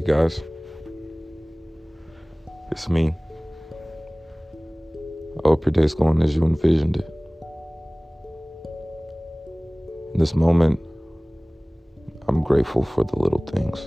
you guys. It's me. I hope your day's going as you envisioned it. In this moment, I'm grateful for the little things.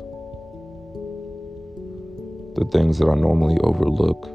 The things that I normally overlook,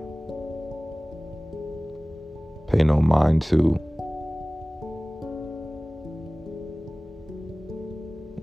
pay no mind to,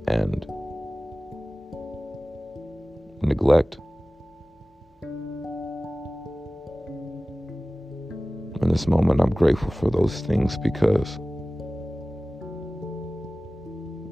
and neglect. In this moment, I'm grateful for those things because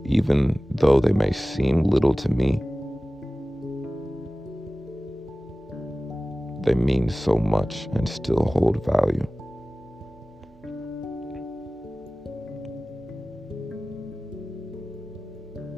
even though they may seem little to me, they mean so much and still hold value.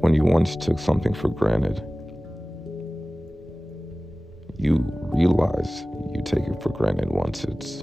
When you once took something for granted, you realize you take it for granted once it's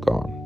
gone.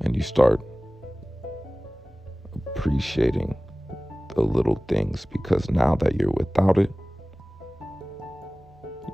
And you start appreciating the little things because now that you're without it,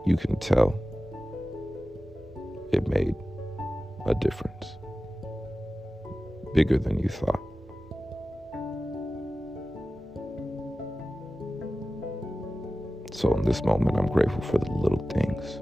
you can tell it made a difference bigger than you thought. So in this moment, I'm grateful for the little things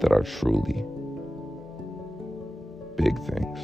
that are truly big things.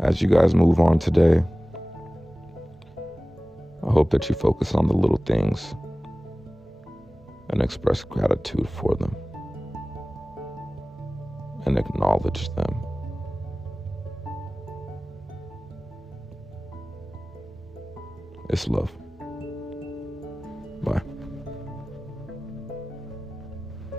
As you guys move on today, I hope that you focus on the little things and express gratitude for them and acknowledge them. It's love.